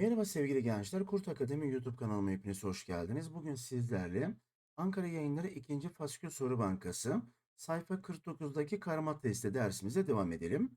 Merhaba sevgili gençler, Kurt Akademi YouTube kanalıma hepiniz hoş geldiniz. Bugün sizlerle Ankara Yayınları 2. Fasikül Soru Bankası sayfa 49'daki karma testi dersimize devam edelim.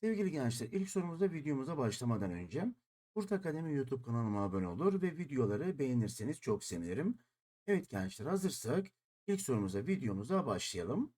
Sevgili gençler, ilk sorumuzda videomuza başlamadan önce Kurt Akademi YouTube kanalıma abone olur ve videoları beğenirseniz çok sevinirim. Evet gençler, hazırsak ilk sorumuza videomuza başlayalım.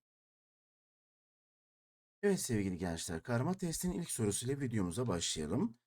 Evet sevgili gençler, karma testin ilk sorusuyla videomuza başlayalım.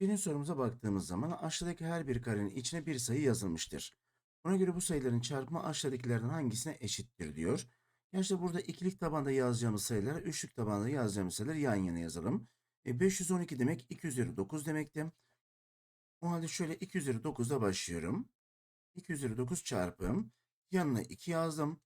Birinci sorumuza baktığımız zaman aşağıdaki her bir karenin içine bir sayı yazılmıştır. Ona göre bu sayıların çarpımı aşağıdakilerden hangisine eşittir diyor. Gençler burada ikilik tabanda yazacağımız sayıları üçlük tabanda yazacağımız sayıları yan yana yazalım. E 512 demek 2 üzeri 9 demekti. O halde şöyle 2 üzeri 9'da başlıyorum. 2 üzeri 9 çarpım. Yanına 2 yazdım.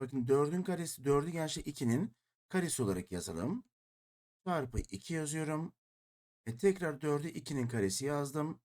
Bakın 4'ün karesi 4'ü gençler 2'nin karesi olarak yazalım. Çarpı 2 yazıyorum. E tekrar 4'ü 2'nin karesi yazdım.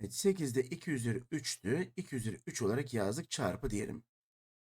Evet 8'de 2 üzeri 3'tü. 2 üzeri 3 olarak yazdık çarpı diyelim.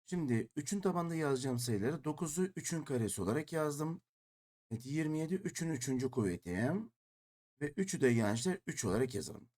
Şimdi 3'ün tabanda yazacağım sayıları 9'u 3'ün karesi olarak yazdım. Evet 27 3'ün 3. kuvveti. Ve 3'ü de gençler 3 olarak yazalım.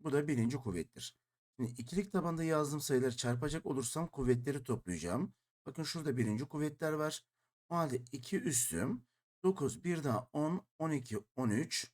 Bu da birinci kuvvettir. Şimdi ikilik tabanda yazdığım sayıları çarpacak olursam kuvvetleri toplayacağım. Bakın şurada birinci kuvvetler var. O halde 2 üstüm 9 bir daha 10 12 13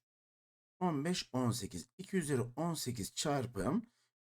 15, 18. 2 üzeri 18 çarpım.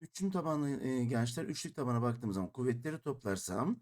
3'ün tabanı e, gençler üçlük tabana baktığımız zaman kuvvetleri toplarsam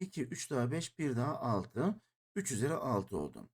2, 3 daha 5, 1 daha 6. 3 üzeri 6 oldu.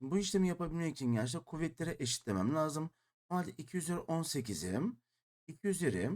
Bu işlemi yapabilmek için gençler kuvvetlere eşitlemem lazım. O halde 2 üzeri 18'im. 2 üzeri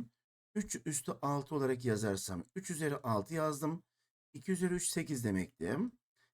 3 üstü 6 olarak yazarsam 3 üzeri 6 yazdım. 2 üzeri 3 8 demekti.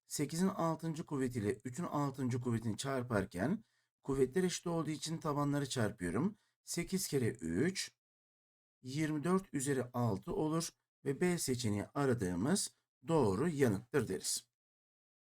8'in 6. kuvvetiyle 3'ün 6. kuvvetini çarparken Kuvvetler eşit olduğu için tabanları çarpıyorum. 8 kere 3 24 üzeri 6 olur ve B seçeneği aradığımız doğru yanıttır deriz.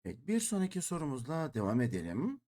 Evet, bir sonraki sorumuzla devam edelim.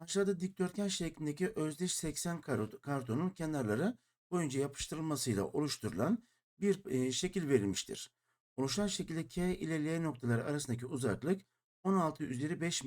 Aşağıda dikdörtgen şeklindeki özdeş 80 kartonun kenarları boyunca yapıştırılmasıyla oluşturulan bir e, şekil verilmiştir. Oluşan şekilde K ile L noktaları arasındaki uzaklık 16 üzeri 5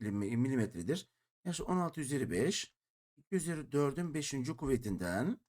milimetredir. Yani 16 üzeri 5, 2 üzeri 4'ün 5. kuvvetinden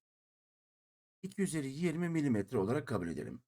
2 üzeri 20 milimetre olarak kabul edelim.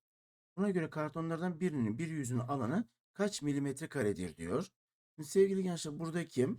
Buna göre kartonlardan birinin bir yüzünün alanı kaç milimetre karedir diyor. Şimdi sevgili gençler buradaki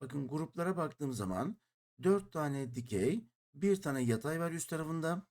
bakın gruplara baktığım zaman 4 tane dikey, bir tane yatay var üst tarafında.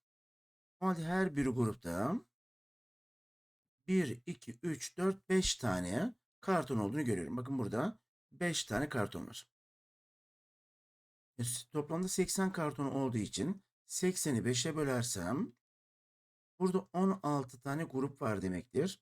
O halde her bir grupta 1, 2, 3, 4, 5 tane karton olduğunu görüyorum. Bakın burada 5 tane karton var. E, toplamda 80 karton olduğu için 80'i 5'e bölersem burada 16 tane grup var demektir.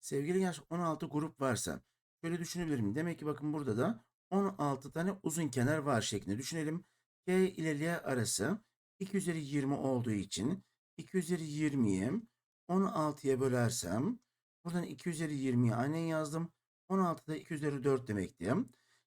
Sevgili genç 16 grup varsa şöyle düşünebilirim. Demek ki bakın burada da 16 tane uzun kenar var şeklinde düşünelim. K ile L arası 2 üzeri 20 olduğu için 2 üzeri 20'yi 16'ya bölersem buradan 2 üzeri 20'yi aynen yazdım. 16'da 2 üzeri 4 demekti.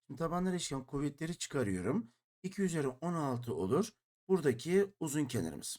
Şimdi tabanlar eşitken kuvvetleri çıkarıyorum. 2 üzeri 16 olur. Buradaki uzun kenarımız.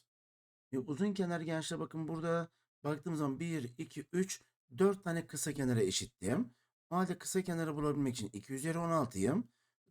E, uzun kenar gençler bakın burada baktığım zaman 1, 2, 3, 4 tane kısa kenara eşittim. O halde kısa kenarı bulabilmek için 2 üzeri 16'yı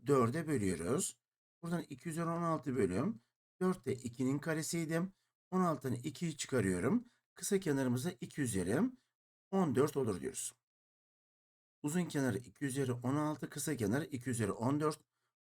4'e bölüyoruz. Buradan 2 üzeri 16 bölüm. 4 de 2'nin karesiydi. 16'dan 2'yi çıkarıyorum. Kısa kenarımızda 2 üzeri 14 olur diyoruz. Uzun kenarı 2 üzeri 16, kısa kenarı 2 üzeri 14.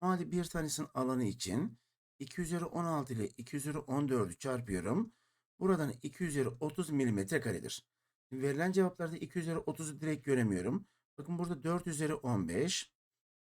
O halde bir tanesinin alanı için 2 üzeri 16 ile 2 üzeri 14'ü çarpıyorum. Buradan 2 üzeri 30 milimetre karedir. Verilen cevaplarda 2 üzeri 30'u direkt göremiyorum. Bakın burada 4 üzeri 15.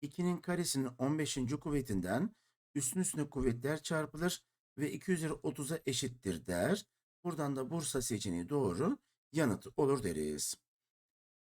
2'nin karesinin 15. kuvvetinden üstün üstüne kuvvetler çarpılır ve 2 üzeri 30'a eşittir der. Buradan da Bursa seçeneği doğru yanıt olur deriz.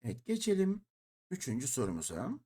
Evet geçelim üçüncü sorumuza.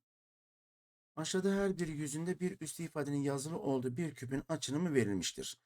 Aşağıda her bir yüzünde bir üstü ifadenin yazılı olduğu bir küpün açınımı verilmiştir.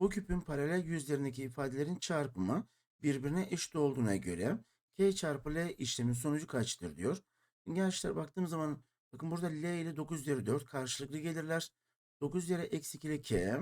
Bu küpün paralel yüzlerindeki ifadelerin çarpımı birbirine eşit olduğuna göre k çarpı l işlemin sonucu kaçtır diyor. Gençler baktığımız zaman bakın burada l ile 9 üzeri 4 karşılıklı gelirler. 9 üzeri eksi 2 ile k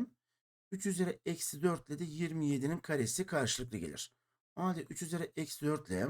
3 üzeri eksi 4 ile de 27'nin karesi karşılıklı gelir. O halde 3 üzeri eksi 4 ile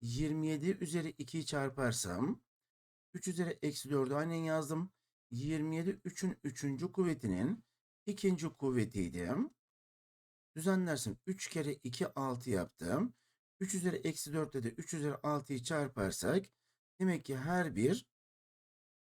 27 üzeri 2'yi çarparsam 3 üzeri eksi 4'ü aynen yazdım. 27 3'ün 3. kuvvetinin ikinci kuvvetiydi. Düzenlersin 3 kere 2 6 yaptım. 3 üzeri eksi 4 ile de 3 üzeri 6'yı çarparsak demek ki her bir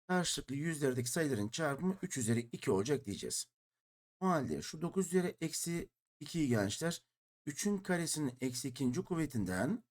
karşılıklı yüzlerdeki sayıların çarpımı 3 üzeri 2 olacak diyeceğiz. O halde şu 9 üzeri eksi 2'yi gençler 3'ün karesinin eksi ikinci kuvvetinden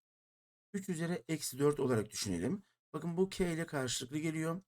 3 üzeri eksi 4 olarak düşünelim. Bakın bu k ile karşılıklı geliyor.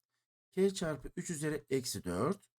k çarpı 3 üzeri eksi 4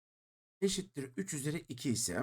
eşittir 3 üzeri 2 ise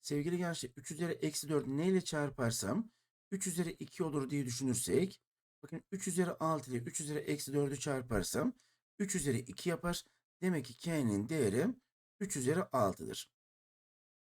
sevgili gençler 3 üzeri eksi 4 ne ile çarparsam 3 üzeri 2 olur diye düşünürsek bakın 3 üzeri 6 ile 3 üzeri eksi 4'ü çarparsam 3 üzeri 2 yapar. Demek ki k'nin değeri 3 üzeri 6'dır.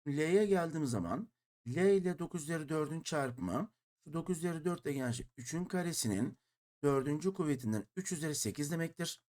L'ye geldiğim zaman L ile 9 üzeri 4'ün çarpımı şu 9 üzeri 4 de gençler 3'ün karesinin 4. kuvvetinden 3 üzeri 8 demektir.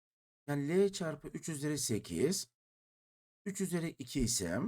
Yani L çarpı 3 üzeri 8 3 üzeri 2 ise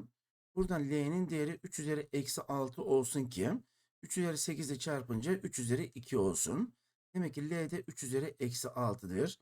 buradan L'nin değeri 3 üzeri eksi 6 olsun ki 3 üzeri 8 ile çarpınca 3 üzeri 2 olsun. Demek ki L de 3 üzeri eksi 6'dır.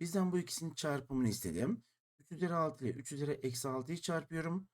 Bizden bu ikisinin çarpımını istedim. 3 üzeri 6 ile 3 üzeri eksi 6'yı çarpıyorum.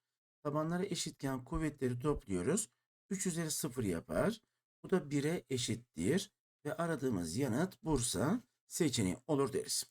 Tabanları eşitken kuvvetleri topluyoruz. 3 üzeri 0 yapar. Bu da 1'e eşittir. Ve aradığımız yanıt Bursa seçeneği olur deriz.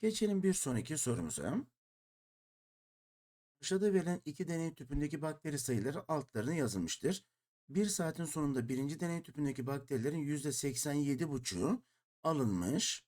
Geçelim bir sonraki sorumuza. Aşağıda verilen iki deney tüpündeki bakteri sayıları altlarına yazılmıştır. Bir saatin sonunda birinci deney tüpündeki bakterilerin %87,5'u alınmış.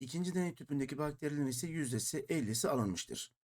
İkinci deney tüpündeki bakterilerin ise %50'si alınmıştır.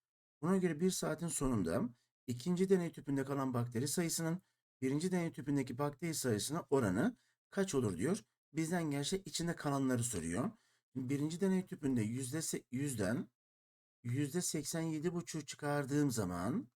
Buna göre bir saatin sonunda ikinci deney tüpünde kalan bakteri sayısının birinci deney tüpündeki bakteri sayısına oranı kaç olur diyor. Bizden gelse içinde kalanları soruyor. Birinci deney tüpünde yüzde yüzden yüzde 87,5 çıkardığım zaman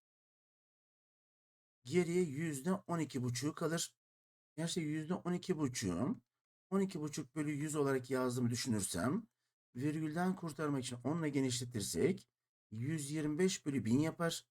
geriye yüzde 12,5 kalır. Gerçi yüzde 12,5'u 12,5 bölü 100 olarak yazdığımı düşünürsem virgülden kurtarmak için 10 ile genişletirsek 125 bölü 1000 yapar.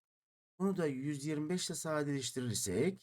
Bunu da 125 ile sadeleştirirsek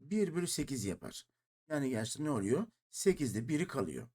1 bölü 8 yapar. Yani gerçekten ne oluyor? 8'de 1'i kalıyor.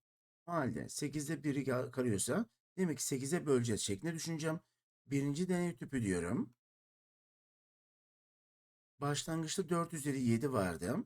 O halde 8'de 1'i gal- kalıyorsa demek ki 8'e böleceğiz şeklinde düşüneceğim. Birinci deney tüpü diyorum. Başlangıçta 4 üzeri 7 vardı.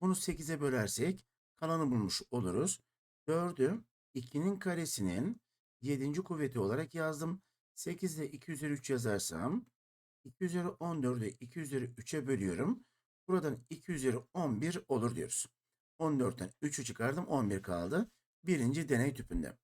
Bunu 8'e bölersek kalanı bulmuş oluruz. 4'ü 2'nin karesinin 7. kuvveti olarak yazdım. 8 ile 2 üzeri 3 yazarsam 2 üzeri 14'ü 2 üzeri 3'e bölüyorum. Buradan 2 üzeri 11 olur diyoruz. 14'ten 3'ü çıkardım 11 kaldı. Birinci deney tüpünde.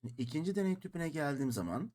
Şimdi ikinci deney tüpüne geldiğim zaman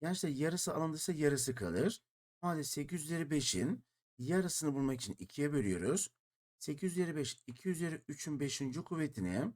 gençler yarısı alındıysa yarısı kalır. O halde 8 üzeri 5'in yarısını bulmak için 2'ye bölüyoruz. 8 üzeri 5, 2 üzeri 3'ün 5. kuvvetini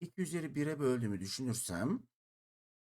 2 üzeri 1'e böldüğümü düşünürsem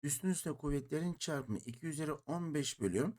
üstün üstüne kuvvetlerin çarpımı 2 üzeri 15 bölü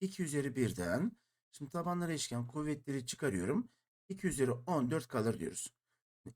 2 üzeri 1'den şimdi tabanlara eşken kuvvetleri çıkarıyorum. 2 üzeri 14 kalır diyoruz.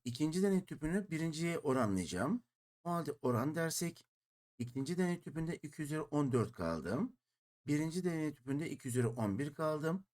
İkinci deney tüpünü birinciye oranlayacağım. O halde oran dersek ikinci deney tüpünde 2 üzeri 14 kaldım. Birinci deney tüpünde 2 üzeri 11 kaldım.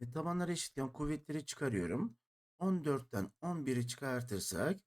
E, tabanları eşitken kuvvetleri çıkarıyorum. 14'ten 11'i çıkartırsak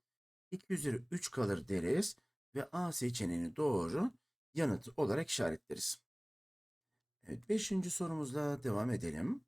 2 üzeri 3 kalır deriz ve A seçeneğini doğru yanıt olarak işaretleriz. Evet, beşinci sorumuzla devam edelim.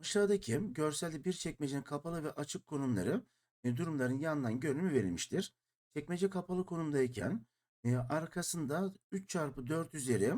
Aşağıdaki görselde bir çekmecenin kapalı ve açık konumları e, durumların yandan görünümü verilmiştir. Çekmece kapalı konumdayken e, arkasında 3 çarpı 4 üzeri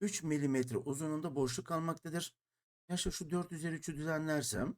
3 milimetre uzunluğunda boşluk kalmaktadır. Yaşa şu 4 üzeri 3'ü düzenlersem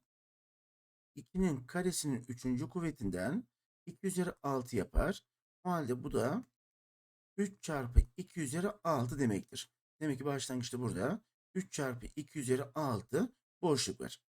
2'nin karesinin 3. kuvvetinden 2 üzeri 6 yapar. O halde bu da 3 çarpı 2 üzeri 6 demektir. Demek ki başlangıçta burada 3 çarpı 2 üzeri 6 boşluk var.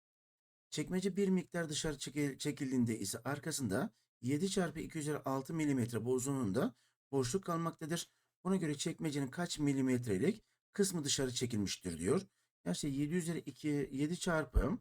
Çekmece bir miktar dışarı çekil- çekildiğinde ise arkasında 7 çarpı 2 üzeri 6 milimetre uzunluğunda boşluk kalmaktadır. Buna göre çekmecenin kaç milimetrelik kısmı dışarı çekilmiştir diyor. Yani 7 üzeri 2, 7 çarpı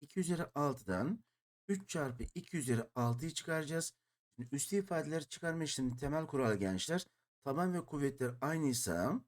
2 üzeri 6'dan 3 çarpı 2 üzeri 6'yı çıkaracağız. Üstü ifadeleri çıkarma işleminin temel kuralı gençler. Taban ve kuvvetler aynıysa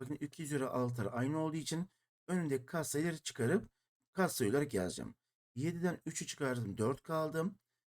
bakın 2 üzeri 6'lar aynı olduğu için önündeki katsayıları çıkarıp katsayı olarak yazacağım. 7'den 3'ü çıkardım 4 kaldım.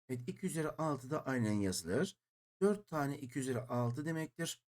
Evet 2 üzeri 6 da aynen yazılır. 4 tane 2 üzeri 6 demektir.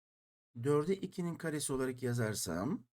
4'ü 2'nin karesi olarak yazarsam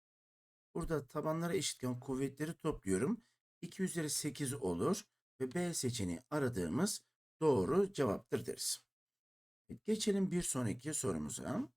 burada tabanlara eşitken kuvvetleri topluyorum. 2 üzeri 8 olur ve B seçeneği aradığımız doğru cevaptır deriz. Evet, Geçelim bir sonraki sorumuza.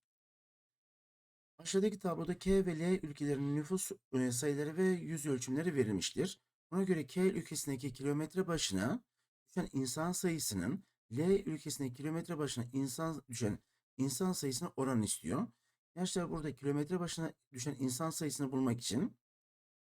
Aşağıdaki tabloda K ve L ülkelerinin nüfus e, sayıları ve yüz ölçümleri verilmiştir. Buna göre K ülkesindeki kilometre başına düşen insan sayısının L ülkesindeki kilometre başına insan düşen insan sayısına oran istiyor. Gençler burada kilometre başına düşen insan sayısını bulmak için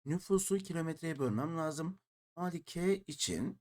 nüfusu kilometreye bölmem lazım. Hadi K için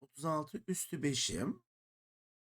36 üstü 5'i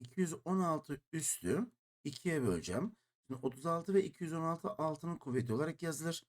216 üstü 2'ye böleceğim. Şimdi 36 ve 216 6'nın kuvveti olarak yazılır.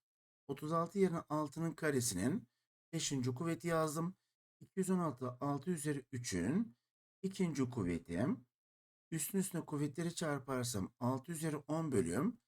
36 yerine 6'nın karesinin 5. kuvveti yazdım. 216 6 üzeri 3'ün ikinci kuvveti. Üstün üstüne kuvvetleri çarparsam 6 üzeri 10 bölüm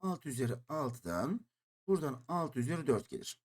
6 üzeri 6'dan buradan 6 üzeri 4 gelir.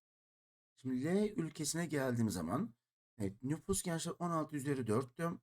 Şimdi L ülkesine geldiğim zaman evet, nüfus gençler 16 üzeri 4'tü.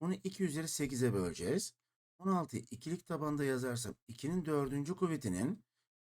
Onu 2 üzeri 8'e böleceğiz. 16'yı ikilik tabanda yazarsam 2'nin dördüncü kuvvetinin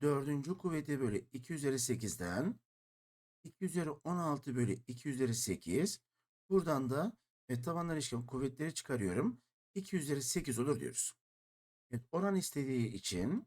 dördüncü kuvveti bölü 2 üzeri 8'den 2 üzeri 16 bölü 2 üzeri 8 buradan da e, tabanlar eşitken kuvvetleri çıkarıyorum. 2 üzeri 8 olur diyoruz. Evet, oran istediği için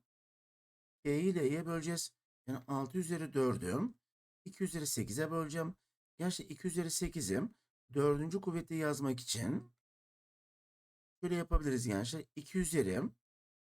K'yi L'ye böleceğiz. Yani 6 üzeri 4'üm 2 üzeri 8'e böleceğim. Gerçi 2 üzeri 8'im dördüncü kuvveti yazmak için Şöyle yapabiliriz gençler. 2 üzeri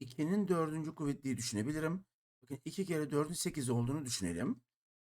2'nin dördüncü kuvvetliği düşünebilirim. Bakın 2 kere 4'ün 8 olduğunu düşünelim.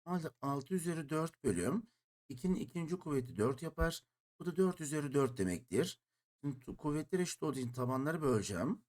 Halde 6 üzeri 4 bölüm 2'nin ikinci kuvveti 4 yapar. Bu da 4 üzeri 4 demektir. Şimdi kuvvetler eşit olduğu için tabanları böleceğim.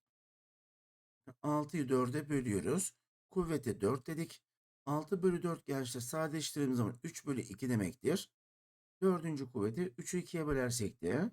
6'yı 4'e bölüyoruz. Kuvvete 4 dedik. 6 bölü 4 gençler sadeleştirdiğimiz zaman 3 bölü 2 demektir. Dördüncü kuvveti 3'ü 2'ye bölersek de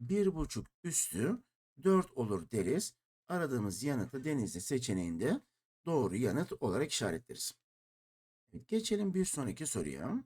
1,5 üstü 4 olur deriz. Aradığımız yanıtı denizli seçeneğinde doğru yanıt olarak işaretleriz. Evet, geçelim bir sonraki soruya.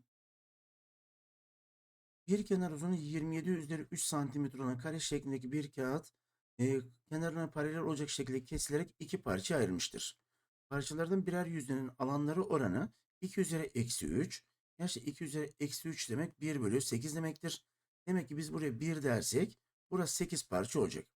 Bir kenar uzunluğu 27 üzeri 3 santimetre olan kare şeklindeki bir kağıt e, kenarına paralel olacak şekilde kesilerek iki parça ayrılmıştır. Parçalardan birer yüzdenin alanları oranı 2 üzeri eksi 3. Gerçi 2 üzeri eksi 3 demek 1 bölü 8 demektir. Demek ki biz buraya 1 dersek burası 8 parça olacak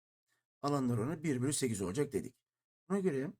alanlar oranı 1 bölü 8 olacak dedik. Buna göre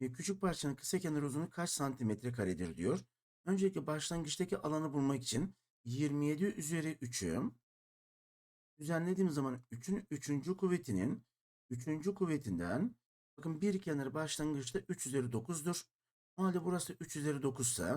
e, küçük parçanın kısa kenar uzunluğu kaç santimetre karedir diyor. Öncelikle başlangıçtaki alanı bulmak için 27 üzeri 3'ü düzenlediğim zaman 3'ün 3. kuvvetinin 3. kuvvetinden bakın bir kenarı başlangıçta 3 üzeri 9'dur. O halde burası 3 üzeri 9 ise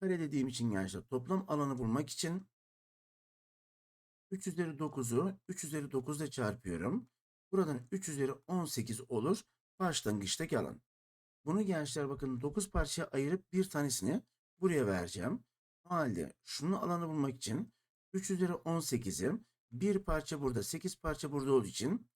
kare dediğim için gençler toplam alanı bulmak için 3 üzeri 9'u 3 üzeri 9 ile çarpıyorum. Buradan 3 üzeri 18 olur başlangıçtaki alan. Bunu gençler bakın 9 parçaya ayırıp bir tanesini buraya vereceğim. O halde şunun alanı bulmak için 3 üzeri 18'i bir parça burada 8 parça burada olduğu için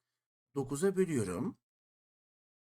9'a bölüyorum.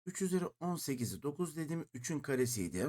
3 üzeri 18'i 9 dedim 3'ün karesiydi.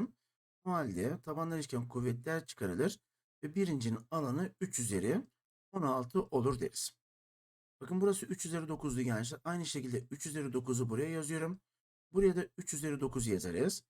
O halde tabanlar işken kuvvetler çıkarılır ve birincinin alanı 3 üzeri 16 olur deriz. Bakın burası 3 üzeri 9'du gençler. Aynı şekilde 3 üzeri 9'u buraya yazıyorum. Buraya da 3 üzeri 9'u yazarız.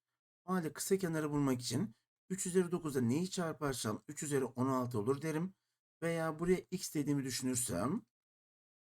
O halde kısa kenarı bulmak için 3 üzeri 9'da neyi çarparsam 3 üzeri 16 olur derim. Veya buraya x dediğimi düşünürsem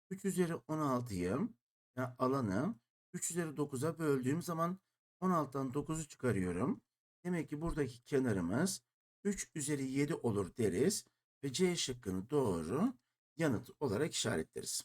3 üzeri 16'yı yani alanı 3 üzeri 9'a böldüğüm zaman 16'dan 9'u çıkarıyorum. Demek ki buradaki kenarımız 3 üzeri 7 olur deriz. Ve C şıkkını doğru yanıt olarak işaretleriz.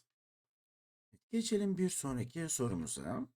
Geçelim bir sonraki sorumuza.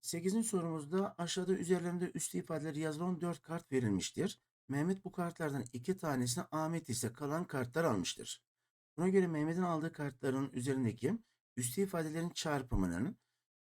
8. sorumuzda aşağıda üzerlerinde üstü ifadeleri yazılan 4 kart verilmiştir. Mehmet bu kartlardan 2 tanesini Ahmet ise kalan kartlar almıştır. Buna göre Mehmet'in aldığı kartların üzerindeki üstü ifadelerin çarpımının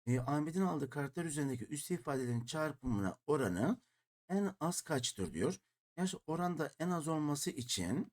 e, Ahmet'in aldığı kartlar üzerindeki üstü ifadelerin çarpımına oranı en az kaçtır diyor. Yani oranda en az olması için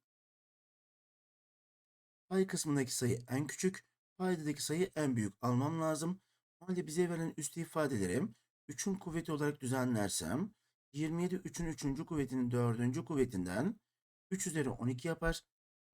Pay kısmındaki sayı en küçük, paydadaki sayı en büyük almam lazım. O halde bize verilen üstü ifadeleri 3'ün kuvveti olarak düzenlersem 27 3'ün 3. kuvvetinin 4. kuvvetinden 3 üzeri 12 yapar.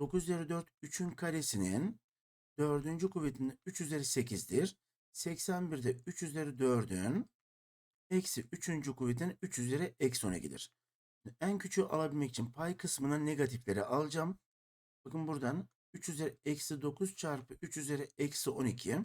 9 üzeri 4 3'ün karesinin 4. kuvvetinin 3 üzeri 8'dir. 81'de 3 üzeri 4'ün eksi 3. kuvvetin 3 üzeri eksi 10'a gelir. En küçüğü alabilmek için pay kısmına negatifleri alacağım. Bakın buradan 3 üzeri eksi 9 çarpı 3 üzeri eksi 12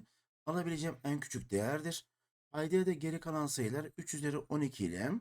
alabileceğim en küçük değerdir. Paydaya da geri kalan sayılar 3 üzeri 12 ile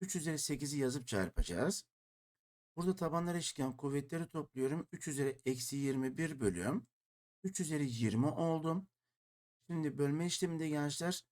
3 üzeri 8'i yazıp çarpacağız. Burada tabanlar eşitken kuvvetleri topluyorum. 3 üzeri eksi 21 bölüyorum. 3 üzeri 20 oldu. Şimdi bölme işleminde gençler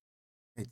evet,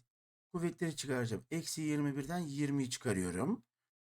kuvvetleri çıkaracağım. Eksi 21'den 20'yi çıkarıyorum.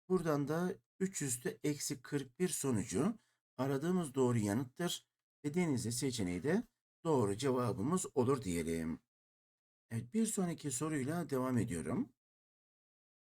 Buradan da 3 üstü eksi 41 sonucu aradığımız doğru yanıttır. Ve denizli seçeneği de doğru cevabımız olur diyelim. Evet bir sonraki soruyla devam ediyorum.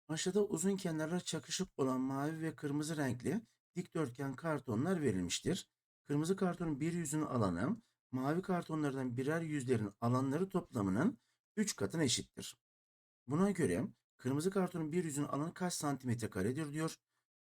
Aşağıda uzun kenarlar çakışık olan mavi ve kırmızı renkli dikdörtgen kartonlar verilmiştir. Kırmızı kartonun bir yüzünün alanı, mavi kartonlardan birer yüzlerin alanları toplamının 3 katına eşittir. Buna göre kırmızı kartonun bir yüzünün alanı kaç santimetre karedir diyor.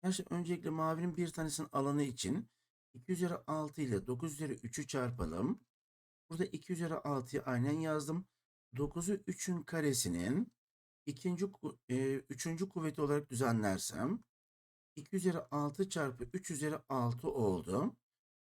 Yani öncelikle mavinin bir tanesinin alanı için 2 üzeri 6 ile 9 üzeri 3'ü çarpalım. Burada 2 üzeri 6'yı aynen yazdım. 9'u 3'ün karesinin ikinci, e, üçüncü kuvveti olarak düzenlersem 2 üzeri 6 çarpı 3 üzeri 6 oldu.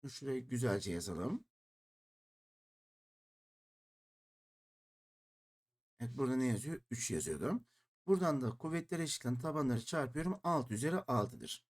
Şurayı güzelce yazalım. Evet burada ne yazıyor? 3 yazıyordu. Buradan da kuvvetler eşitlen tabanları çarpıyorum. 6 üzeri 6'dır.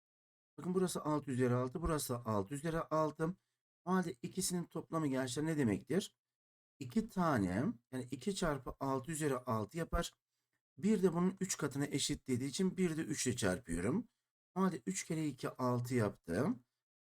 Bakın burası 6 üzeri 6. Burası da 6 üzeri 6. O halde ikisinin toplamı gençler ne demektir? 2 tane yani 2 çarpı 6 üzeri 6 yapar. Bir de bunun 3 katına eşitlediği için bir de 3 ile çarpıyorum. O halde 3 kere 2 6 yaptı.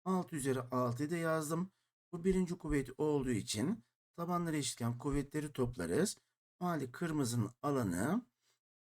6 üzeri 6'yı da yazdım. Bu birinci kuvvet olduğu için tabanları eşitken kuvvetleri toplarız. O halde kırmızının alanı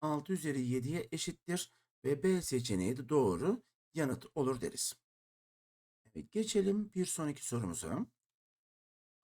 6 üzeri 7'ye eşittir ve B seçeneği de doğru yanıt olur deriz. Evet, geçelim bir sonraki sorumuza.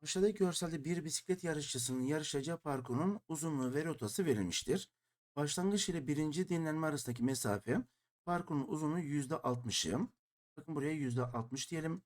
Aşağıdaki görselde bir bisiklet yarışçısının yarışacağı parkurun uzunluğu ve rotası verilmiştir. Başlangıç ile birinci dinlenme arasındaki mesafe parkurun uzunluğu %60'ı. Bakın buraya %60 diyelim.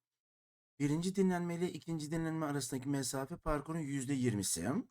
Birinci dinlenme ile ikinci dinlenme arasındaki mesafe parkurun %20'si.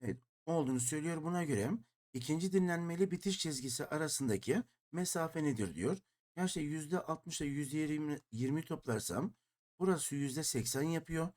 Evet, olduğunu söylüyor. Buna göre ikinci dinlenme ile bitiş çizgisi arasındaki mesafe nedir diyor. Ya işte %60 ile %20 20 toplarsam burası %80 yapıyor.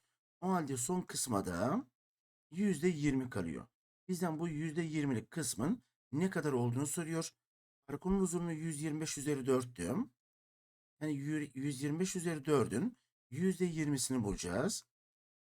O halde son kısma da %20 kalıyor. Bizden bu %20'lik kısmın ne kadar olduğunu soruyor. Parkurun uzunluğu 125 üzeri 4'tü. Yani yü- 125 üzeri 4'ün %20'sini bulacağız.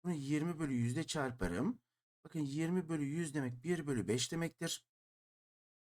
Bunu 20 bölü 100 ile çarparım. Bakın 20 bölü 100 demek 1 bölü 5 demektir.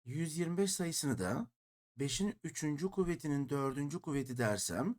125 sayısını da 5'in 3. kuvvetinin 4. kuvveti dersem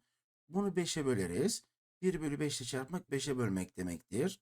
bunu 5'e böleriz. 1 bölü 5 ile çarpmak 5'e bölmek demektir.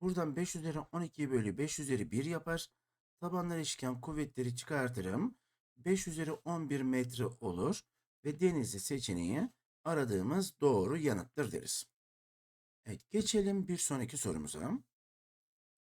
Buradan 5 üzeri 12 bölü 5 üzeri 1 yapar. Tabanlar eşitken kuvvetleri çıkartırım. 5 üzeri 11 metre olur ve denizli seçeneği aradığımız doğru yanıttır deriz. Evet geçelim bir sonraki sorumuza.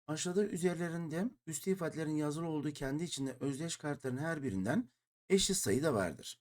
Aşağıda üzerlerinde üstü ifadelerin yazılı olduğu kendi içinde özdeş kartların her birinden eşit sayıda vardır.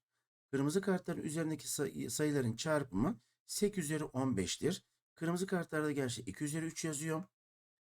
Kırmızı kartların üzerindeki sayı- sayıların çarpımı 8 üzeri 15'tir. Kırmızı kartlarda gerçi 2 üzeri 3 yazıyor.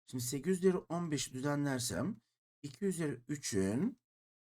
Şimdi 8 üzeri 15'i düzenlersem 2 üzeri 3'ün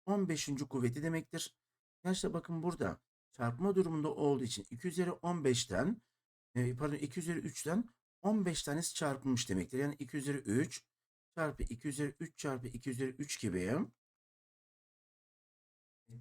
15. kuvveti demektir. Gerçi bakın burada çarpma durumunda olduğu için 2 üzeri 15'ten e, pardon 2 üzeri 3'ten 15 tanesi çarpılmış demektir. Yani 2 üzeri 3 çarpı 2 üzeri 3 çarpı 2 üzeri 3 gibi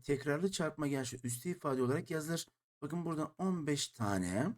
tekrarlı çarpma gerçi üstü ifade olarak yazılır. Bakın buradan 15 tane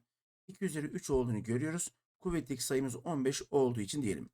2 üzeri 3 olduğunu görüyoruz. Kuvvetteki sayımız 15 olduğu için diyelim.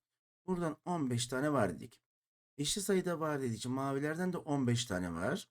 Buradan 15 tane var dedik. Eşit sayıda var dediği için mavilerden de 15 tane var.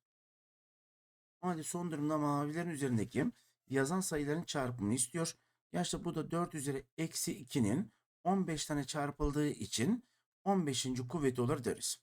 O son durumda mavilerin üzerindeki yazan sayıların çarpımını istiyor. İşte bu da 4 üzeri eksi 2'nin 15 tane çarpıldığı için 15. kuvveti olur deriz.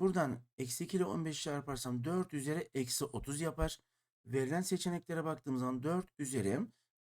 Buradan eksi 2 ile 15 çarparsam 4 üzeri eksi 30 yapar. Verilen seçeneklere baktığımız zaman 4 üzeri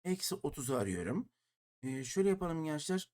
eksi 30'u arıyorum. Ee, şöyle yapalım gençler.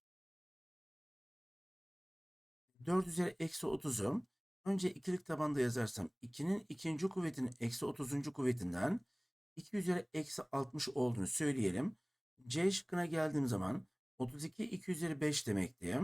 4 üzeri eksi 30'u önce ikilik tabanda yazarsam 2'nin ikinci kuvvetinin eksi 30. kuvvetinden 2 üzeri eksi 60 olduğunu söyleyelim. C şıkkına geldiğim zaman 32 2 üzeri 5 demekti.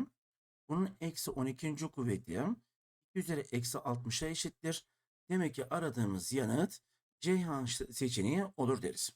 Bunun eksi 12. kuvveti 2 üzeri eksi 60'a eşittir. Demek ki aradığımız yanıt Ceyhan seçeneği olur deriz.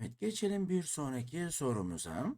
Evet geçelim bir sonraki sorumuza.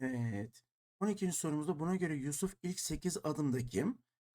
Evet. 12. sorumuzda buna göre Yusuf ilk 8 adımdaki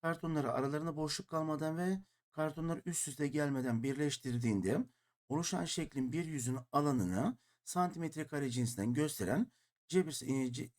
kartonları aralarında boşluk kalmadan ve kartonlar üst üste gelmeden birleştirdiğinde oluşan şeklin bir yüzün alanını santimetre kare cinsinden gösteren cebir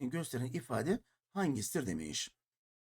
e, gösteren ifade hangisidir demiş.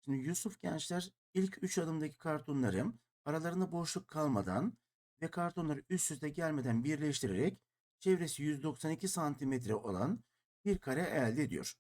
Şimdi Yusuf gençler ilk 3 adımdaki kartonları aralarında boşluk kalmadan ve kartonları üst üste gelmeden birleştirerek çevresi 192 santimetre olan bir kare elde ediyor.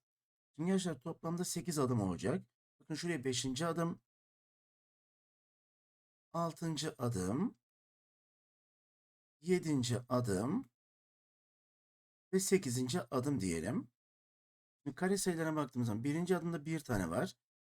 Şimdi gençler toplamda 8 adım olacak. Bakın şuraya 5. adım, 6. adım, 7. adım ve 8. adım diyelim. Şimdi kare sayılarına baktığımız zaman birinci adımda bir tane var.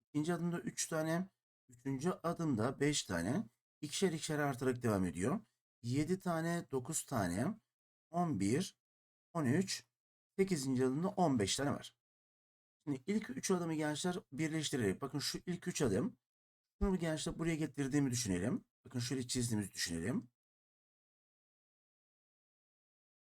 İkinci adımda 3 tane. Üçüncü adımda 5 tane. İkişer ikişer artarak devam ediyor. 7 tane, 9 tane, 11, 13, 8. adımda 15 tane var. Şimdi ilk 3 adımı gençler birleştirerek bakın şu ilk 3 adım bunu gençler buraya getirdiğimi düşünelim. Bakın şöyle çizdiğimizi düşünelim.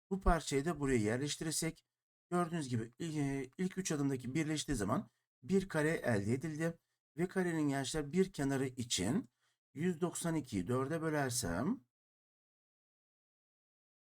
Bu parçayı da buraya yerleştirirsek gördüğünüz gibi il- ilk 3 adımdaki birleştiği zaman bir kare elde edildi. Ve karenin gençler bir kenarı için 192'yi 4'e bölersem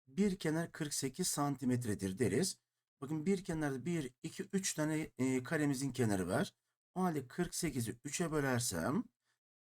bir kenar 48 santimetredir deriz. Bakın bir kenarda 1, 2, 3 tane e, karemizin kenarı var. O halde 48'i 3'e bölersem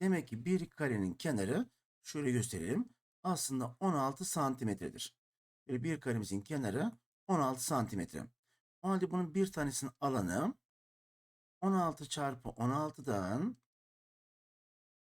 demek ki bir karenin kenarı şöyle gösterelim. Aslında 16 santimetredir. Böyle bir karemizin kenarı 16 santimetre. O halde bunun bir tanesinin alanı 16 çarpı 16'dan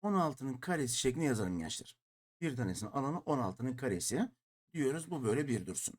16'nın karesi şeklinde yazalım gençler. Bir tanesinin alanı 16'nın karesi diyoruz. Bu böyle bir dursun.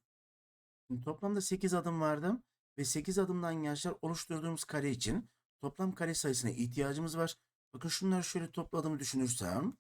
Şimdi toplamda 8 adım vardı ve 8 adımdan gençler oluşturduğumuz kare için toplam kare sayısına ihtiyacımız var. Bakın şunları şöyle topladığımı düşünürsem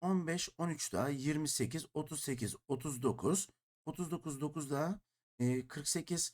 15, 13 daha 28, 38, 39, 39, 9 daha e, 48,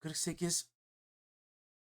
48, e,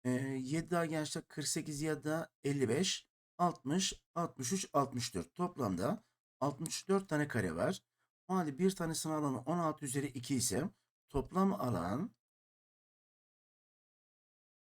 7 daha gençler 48 ya da 55, 60, 63, 64 toplamda 64 tane kare var. O halde bir tanesinin alanı 16 üzeri 2 ise toplam alan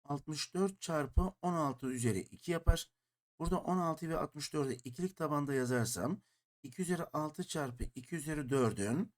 64 çarpı 16 üzeri 2 yapar. Burada 16 ve 64'ü ikilik tabanda yazarsam 2 üzeri 6 çarpı 2 üzeri 4'ün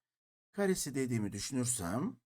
karesi dediğimi düşünürsem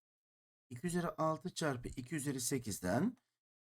2 üzeri 6 çarpı 2 üzeri 8'den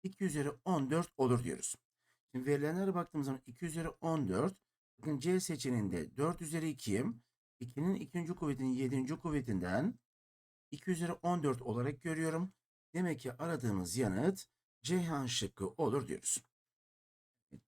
2 üzeri 14 olur diyoruz. Şimdi verilenlere baktığımız zaman 2 üzeri 14 bakın C seçeneğinde 4 üzeri 2 2'nin ikinci kuvvetinin 7. kuvvetinden 2 üzeri 14 olarak görüyorum. Demek ki aradığımız yanıt Ceyhan şıkkı olur diyoruz.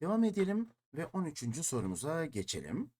Devam edelim ve 13. sorumuza geçelim.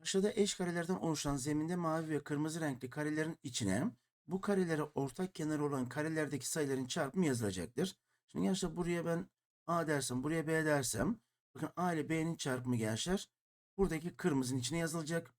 Aşağıda eş karelerden oluşan zeminde mavi ve kırmızı renkli karelerin içine bu karelere ortak kenarı olan karelerdeki sayıların çarpımı yazılacaktır. Şimdi gençler buraya ben A dersem, buraya B dersem, bakın A ile B'nin çarpımı gençler buradaki kırmızının içine yazılacak.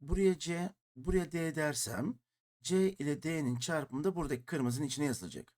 Buraya C, buraya D dersem C ile D'nin çarpımı da buradaki kırmızının içine yazılacak.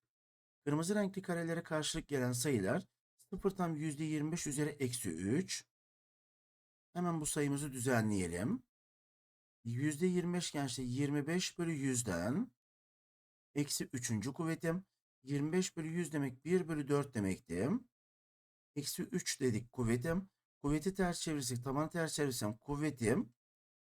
Kırmızı renkli karelere karşılık gelen sayılar 0 tam %25 üzeri eksi 3. Hemen bu sayımızı düzenleyelim. %25 gençler 25 bölü 100'den eksi 3. kuvvetim. 25 bölü 100 demek 1 bölü 4 demekti. Eksi 3 dedik kuvvetim. Kuvveti ters çevirirsek tabanı ters çevirirsem kuvvetim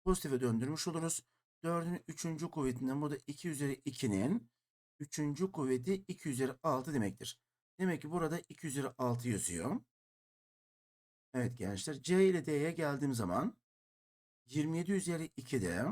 pozitife döndürmüş oluruz. 4'ün 3. kuvvetinden bu da 2 üzeri 2'nin 3. kuvveti 2 üzeri 6 demektir. Demek ki burada 2 üzeri 6 yazıyor. Evet gençler C ile D'ye geldiğim zaman 27 üzeri 2'de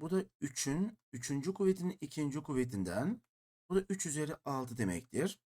bu da 3'ün 3. kuvvetinin 2. kuvvetinden bu da 3 üzeri 6 demektir.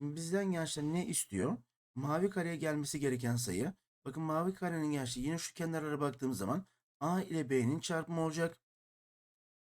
Bizden gençler ne istiyor? Mavi kareye gelmesi gereken sayı. Bakın mavi karenin gençler yine şu kenarlara baktığımız zaman A ile B'nin çarpımı olacak.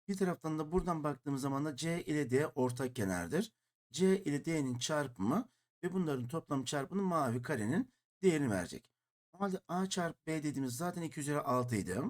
Bir taraftan da buradan baktığımız zaman da C ile D ortak kenardır. C ile D'nin çarpımı ve bunların toplam çarpımı mavi karenin değerini verecek. Halde A çarpı B dediğimiz zaten 2 üzeri 6 idi.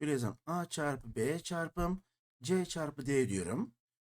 Böyle yazalım. A çarpı B çarpım C çarpı D diyorum.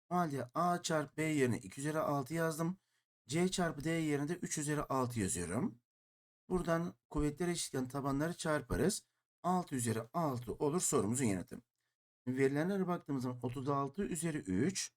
O halde A çarpı B yerine 2 üzeri 6 yazdım. C çarpı D yerine de 3 üzeri 6 yazıyorum. Buradan kuvvetler eşitken tabanları çarparız. 6 üzeri 6 olur sorumuzun yanıtı. Verilenlere baktığımız zaman 36 üzeri 3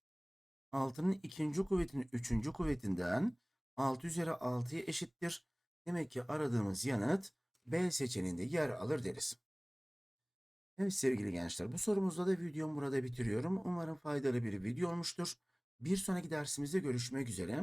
6'nın ikinci kuvvetinin üçüncü kuvvetinden 6 üzeri 6'ya eşittir. Demek ki aradığımız yanıt B seçeneğinde yer alır deriz. Evet sevgili gençler bu sorumuzda da videomu burada bitiriyorum. Umarım faydalı bir video olmuştur. Bir sonraki dersimizde görüşmek üzere.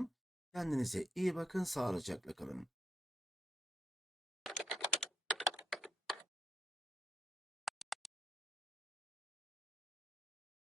Kendinize iyi bakın, sağlıcakla kalın.